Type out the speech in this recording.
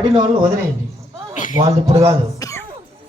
బడిలో వాళ్ళు వదిలేయండి. వాళ్ళు ఇప్పుడు కాదు.